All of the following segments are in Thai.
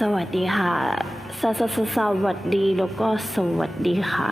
สวัสดีค่ะสสสสวัสดีแล้วก็สวัสดีค่ะ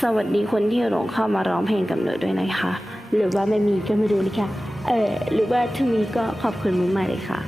สวัสดีคนที่หลงเข้ามาร้องเพลงกับหนูด้วยนะคะ หรือว่าไม่มีก็ไม่รู้นะคะเออหรือว่าถ้ามีก็ขอบคุณมุ้งมากเลยค่ะ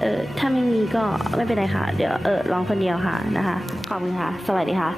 เออถ้าไม่มีก็ไม่เป็นไรค่ะ เดี๋ยวเออร้องคนเดียวค่ะนะคะ ขอบคุณค่ะ สวัสดีค่ะ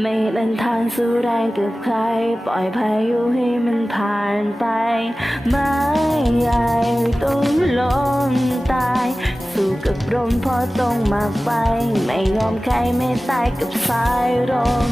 ไม่เล่นทานสู้แรงกับใคร ปล่อยพายุให้มันผ่านไปไม้ใหญ่ต้องล้มตาย สู้กับลมพอต้องมาไป ไม่ยอมใครไม่ตายกับสายลม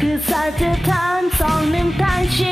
คือสัจธรรมสองหนึ่งทางชี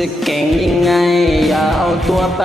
จะเก่งยังไง อย่าเอาตัวไป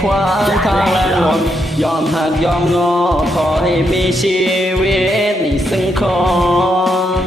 ขวางทางแรงลมยอมหักยอมงอ ขอให้มีชีวิตในสังคม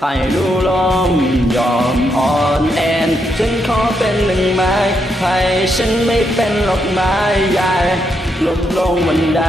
ให้รู้ลมยอมอ่อนแอนฉันขอเป็นหนึ่งไม้ไผ่ฉันไม่เป็นหรอกไม้ใหญ่ลดลงวันใด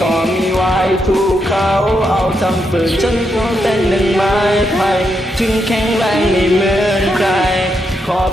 ก็มีไว้ถูกเขาเอาทำฝืนฉันขอเป็นหนึ่งไม้ไผ่ถึงแข็งแรงไม่เมือนใครขอ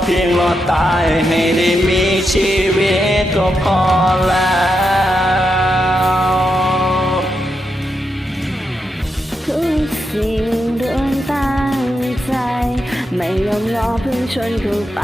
เพียงรอดตายให้ได้มีชีวิตก็พอแล้วทุกสิ่งดวงตั้งใจ ไม่ยอมรอเพิ่งชนเข้าไป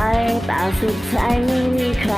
แต่สุดท้ายไม่มีใคร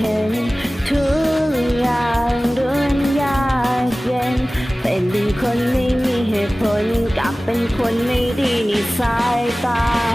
เห็น ทุกอย่างดวนยากเย็น เป็นคนคนไม่มีเหตุผลกลับเป็นคนไม่ดีในสายตา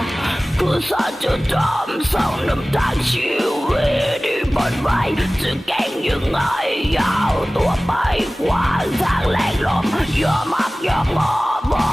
สัจธรรมสองน้ำตาชีวิตที่บนไว้จะเก่งยังไงยาวตัวไปกว้างทางแรงลมยอมมักยอมงอบ่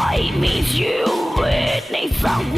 มีชีวิตในสังค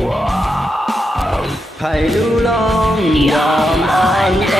มให้ดูลมยอมอ่อนแอ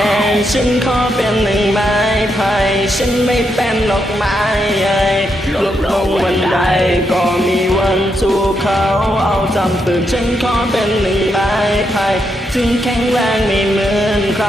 ฉันขอเป็นหนึ่งไม้ไผ่ฉันไม่เป็นหรอกไม้ใหญ่ลบลงวันใดก็มี นสู่เขาเอาจำตื่นฉันขอเป็นหนึ่งไม้ไผ่ถึงแข็งแรงไม่เหมือนใคร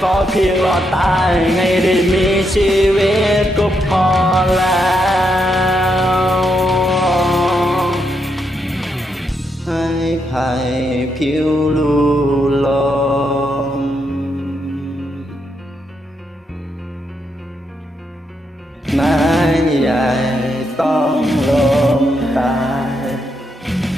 ขอเพียงรอดตายให้ได้มีชีวิตก็พอแล้วให้ไผ่ผิวลูลมไม้ใหญ่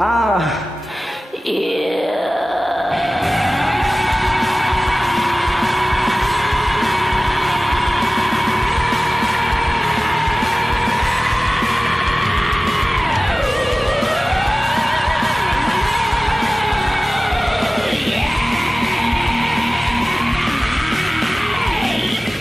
อ้า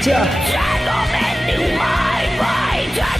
เจ้าฉันก็เป็นหนึ่งไม้ไผ่ฉั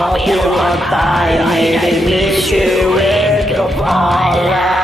Hope you won't die, I miss you with goodbye.